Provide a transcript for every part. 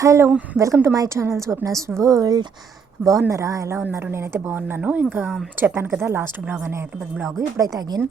Hello welcome to my channel Swapna's world. బాగున్నారా? ఎలా ఉన్నారు? నేనైతే బాగున్నాను. ఇంకా చెప్పాను కదా లాస్ట్ బ్లాగ్ అనే బ్లాగ్. ఇప్పుడైతే again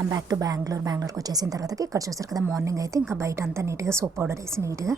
I'm back to Bengaluru బెంగళూరుకి వచ్చేసిన తర్వాత ఇక్కడ చూస్తారు కదా మార్నింగ్ అయితే ఇంకా బయట అంతా నీట్గా సోప్ పౌడర్ వేసి నీట్గా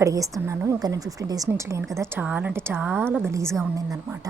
కడిగేస్తున్నాను. ఇంకా నేను ఫిఫ్టీన్ డేస్ నుంచి లేను కదా చాలా అంటే చాలా గలీజ్గా ఉండిందనమాట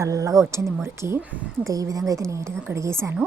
నల్లగా వచ్చింది మురికి. ఇంకా ఈ విధంగా అయితే నీట్గా కడిగేశాను.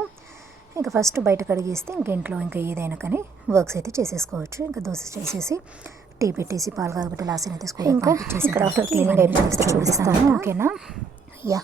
ఇంకా ఫస్ట్ బయట కడిగేస్తే ఇంక ఇంట్లో ఇంకా ఏదైనా కానీ వర్క్స్ అయితే చేసేసుకోవచ్చు. ఇంకా దోశ చేసేసి టీ పెట్టేసి పాలు కాగబెట్టి లాస్ట్ అయితే స్కూల్ ఇంకా ఇక్కడ ఆఫ్టర్ క్లీనింగ్ అయిపోయి చూపిస్తాను. ఓకేనా? యా.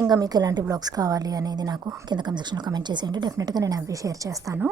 ఇంకా మీకు ఎలాంటి బ్లాగ్స్ కావాలి అనేది నాకు కింద కమెంట్ సెక్షన్లో కమెంట్ చేసేయండి. డెఫినెట్గా నేను అవి షేర్ చేస్తాను.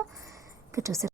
ఇంకా చూసి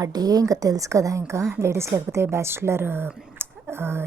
ఆ డే ఇంకా తెలుసు కదా ఇంకా లేడీస్ లేకపోతే బ్యాచులర్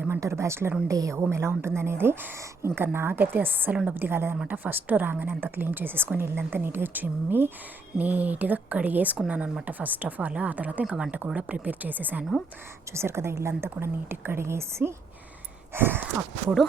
ఏమంటారు బ్యాచులర్ ఉండే హోమ్ ఎలా ఉంటుందనేది ఇంకా నాకైతే అస్సలు ఉండబుద్ధి కాలేదనమాట ఫస్ట్ రాగానే అంతా క్లీన్ చేసేసుకొని ఇల్లంతా నీట్గా చిమ్మి నీట్గా కడిగేసుకున్నాను అనమాట ఫస్ట్ ఆఫ్ ఆల్. ఆ తర్వాత ఇంకా వంట కూడా ప్రిపేర్ చేసేసాను. చూసారు కదా ఇల్లంతా కూడా నీట్గా కడిగేసి అప్పుడు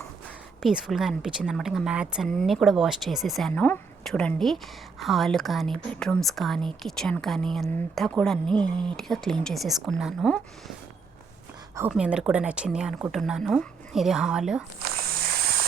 పీస్ఫుల్గా అనిపించింది అనమాట ఇంకా మ్యాథ్స్ అన్నీ కూడా వాష్ చేసేసాను. చూడండి హాల్ కానీ బెడ్రూమ్స్ కానీ కిచెన్ కానీ అంతా కూడా నీట్గా క్లీన్ చేసేసుకున్నాను. హోప్ మీ అందరికి కూడా నచ్చింది అనుకుంటున్నాను. ఇది హాల్.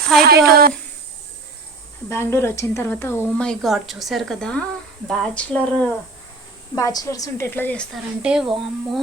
హాయ్ బెంగళూరు వచ్చిన తర్వాత ఓ మై గాడ్ చూసారు కదా? బ్యాచులర్ బ్యాచులర్స్ ఉంటే ఎట్లా చేస్తారంటే వామ్మో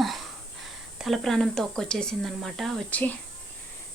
తల ప్రాణం తొక్కొచ్చేసిందనమాట. వచ్చి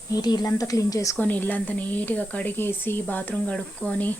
నీట్ ఇల్లంతా క్లీన్ చేసుకొని ఇల్లంతా నీట్గా కడిగేసి బాత్రూమ్ కడుక్కొని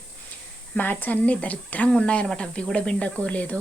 మ్యాట్స్ అన్నీ దరిద్రంగా ఉన్నాయన్నమాట. అవి కూడా పిండకోలేదు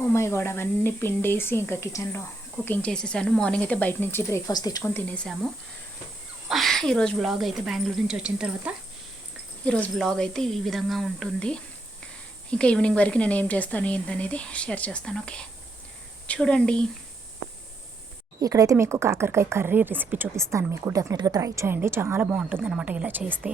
ఓ మై గాడ్ అవన్నీ పిండేసి ఇంకా కిచెన్లో కుకింగ్ చేసేసాను. మార్నింగ్ అయితే బయట నుంచి బ్రేక్ఫాస్ట్ తెచ్చుకొని తినేసాము. ఈరోజు బ్లాగ్ అయితే బెంగళూరు నుంచి వచ్చిన తర్వాత ఈరోజు బ్లాగ్ అయితే ఈ విధంగా ఉంటుంది. ఇంకా ఈవినింగ్ వరకు నేను ఏం చేస్తాను ఏంటనేది షేర్ చేస్తాను ఓకే చూడండి. ఇక్కడైతే మీకు కాకరకాయ కర్రీ రెసిపీ చూపిస్తాను. మీకు డెఫినెట్గా ట్రై చేయండి. చాలా బాగుంటుంది అనమాట ఇలా చేస్తే.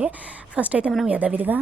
ఫస్ట్ అయితే మనం యథావిధిగా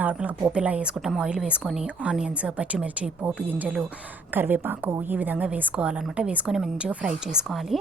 నార్మల్గా పోపు ఇలా వేసుకుంటాం. ఆయిల్ వేసుకొని ఆనియన్స్ పచ్చిమిర్చి పోపు గింజలు కరివేపాకు ఈ విధంగా వేసుకోవాలన్నమాట. వేసుకొని మంచిగా ఫ్రై చేసుకోవాలి.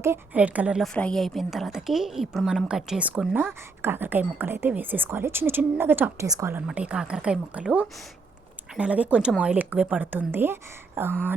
ఓకే? రెడ్ కలర్లో ఫ్రై అయిపోయిన తర్వాతకి ఇప్పుడు మనం కట్ చేసుకున్న కాకరకాయ ముక్కలు అయితే వేసేసుకోవాలి. చిన్న చిన్నగా చాప్ చేసుకోవాలన్నమాట ఈ కాకరకాయ ముక్కలు. అండ్ అలాగే కొంచెం ఆయిల్ ఎక్కువే పడుతుంది.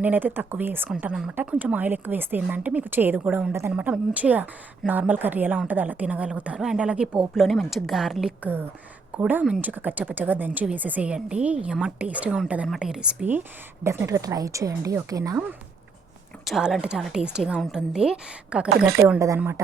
నేనైతే తక్కువ వేసుకుంటాను అనమాట కొంచెం ఆయిల్ ఎక్కువ వేస్తే ఏంటంటే మీకు చేదు కూడా ఉండదు అనమాట మంచిగా నార్మల్ కర్రీ ఎలా ఉంటుందో అలా తినగలుగుతారు. అండ్ అలాగే పోపులోనే మంచి గార్లిక్ కూడా మంచిగా కచ్చపచ్చగా దంచి వేసేసేయండి. యమ టేస్ట్గా ఉంటుంది అనమాట ఈ రెసిపీ. డెఫినెట్గా ట్రై చేయండి ఓకేనా? చాలా అంటే చాలా టేస్టీగా ఉంటుంది. కాకపోతే ఉండదు అనమాట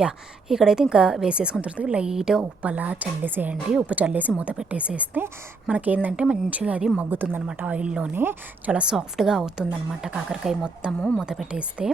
యా ఇక్కడైతే ఇంకా వేసేసుకున్న తర్వాత లైట్గా ఉప్పు అలా చల్లేసేయండి. ఉప్పు చల్లేసి మూత పెట్టేసేస్తే మనకేంటంటే మంచిగా అది మగ్గుతుందనమాట ఆయిల్లోనే. చాలా సాఫ్ట్గా అవుతుందనమాట కాకరకాయ మొత్తము మూత పెట్టేస్తే.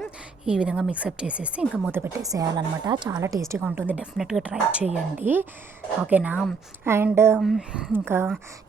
ఈ విధంగా మిక్సప్ చేసేసి ఇంకా మూత పెట్టేసేయాలన్నమాట. చాలా టేస్టీగా ఉంటుంది. డెఫినెట్గా ట్రై చేయండి. ఓకేనా? అండ్ ఇంకా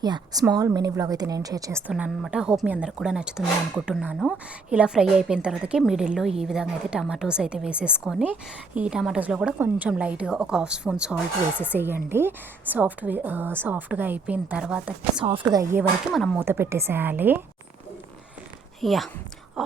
యా స్మాల్ మినీ బ్లాగ్ అయితే నేను షేర్ చేస్తున్నాను అనమాట హోప్ మీ అందరికి కూడా నచ్చుతుంది అనుకుంటున్నాను. ఇలా ఫ్రై అయిపోయిన తర్వాతకి మిడిల్లో ఈ విధంగా అయితే టమాటోస్ అయితే వేసేసుకొని ఈ టమాటోస్లో కూడా కొంచెం లైట్గా ఒక హాఫ్ స్పూన్ సాల్ట్ వేసేసేయండి. సాఫ్ట్ సాఫ్ట్గా అయిపోయిన తర్వాత సాఫ్ట్గా అయ్యే వరకు మనం మూత పెట్టేసేయాలి. యా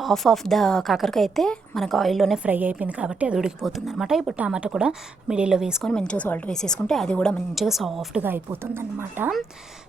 హాఫ్ ఆఫ్ ద కాకరకాయ అయితే మనకు ఆయిల్లోనే ఫ్రై అయిపోయింది కాబట్టి అది ఉడికిపోతుంది అనమాట ఇప్పుడు టమాటా కూడా మిడిల్లో వేసుకొని మంచిగా సాల్ట్ వేసేసుకుంటే అది కూడా మంచిగా సాఫ్ట్గా అయిపోతుంది అనమాట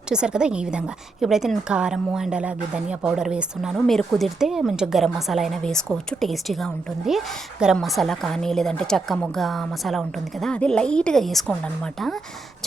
చూసారు కదా ఈ విధంగా. ఇప్పుడైతే నేను కారము అండ్ అలాగే ధనియా పౌడర్ వేస్తున్నాను. మీరు కుదిరితే మంచిగా గరం మసాలా అయినా వేసుకోవచ్చు. టేస్టీగా ఉంటుంది. గరం మసాలా కానీ లేదంటే చక్క మొగ్గ మసాలా ఉంటుంది కదా అది లైట్గా వేసుకోండి అనమాట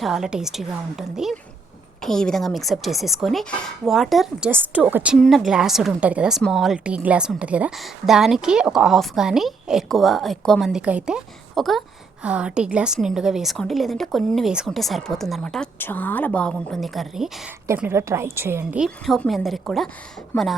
చాలా టేస్టీగా ఉంటుంది. ఈ విధంగా మిక్సప్ చేసేసుకొని వాటర్ జస్ట్ ఒక చిన్న గ్లాస్ ఉంటుంది కదా స్మాల్ టీ గ్లాస్ ఉంటుంది కదా దానికి ఒక హాఫ్ కానీ ఎక్కువ ఎక్కువ మందికి అయితే ఒక టీ గ్లాస్ నిండుగా వేసుకోండి. లేదంటే కొన్ని వేసుకుంటే సరిపోతుంది అనమాట చాలా బాగుంటుంది కర్రీ. డెఫినెట్గా ట్రై చేయండి. హోప్ మీ అందరికి కూడా మన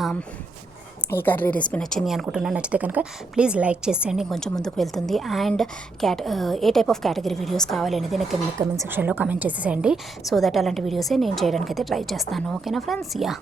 ఈ కర్రీ రెసిపీ నచ్చింది అనుకుంటున్నాను నచ్చితే కనుక ప్లీజ్ లైక్ చేసేయండి. కొంచెం ముందుకు వెళ్తుంది. And cat uh, a type of category videos కావాలి అనేది నాకు కింద కమెంట్ సెక్షన్లో కమెంట్ చేసేసేయండి. సో దట్ అలాంటి వీడియోసే నేను చేయడానికి అయితే ట్రై చేస్తాను ఓకేనా ఫ్రెండ్స్ యా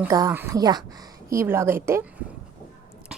ఇంకా యా ఈ వ్లాగ్ అయితే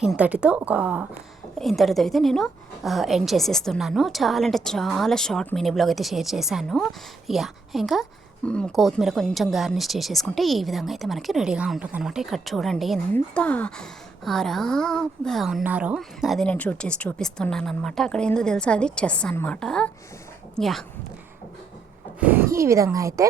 ఇంతటితో ఒక ఇంతటితో అయితే నేను uh, ఎండ్ చేసేస్తున్నాను. చాలా అంటే చాలా షార్ట్ మినీ బ్లాగ్ అయితే షేర్ చేశాను. యా ఇంకా కొత్తిమీర కొంచెం గార్నిష్ చేసేసుకుంటే ఈ విధంగా అయితే మనకి రెడీగా ఉంటుంది అనమాట ఇక్కడ చూడండి ఎంత ఆరాగా ఉన్నారో. అది నేను షూట్ చేసి చూపిస్తున్నాను అనమాట అక్కడ ఏందో తెలుసా? అది చెస్ అనమాట యా. ఈ విధంగా అయితే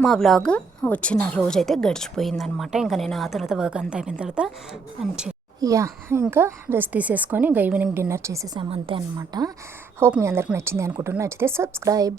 మా వ్లాగ్ వచ్చిన రోజైతే గడిచిపోయిందనమాట ఇంకా నేను ఆ తర్వాత వర్క్ అంతా అయిపోయిన తర్వాత మంచి యా ఇంకా డ్రెస్ తీసేసుకొని ఇంకా ఈవినింగ్ డిన్నర్ చేసేసాము అంతే అనమాట హోప్ మీ అందరికి నచ్చింది అనుకుంటున్నా. నచ్చితే subscribe.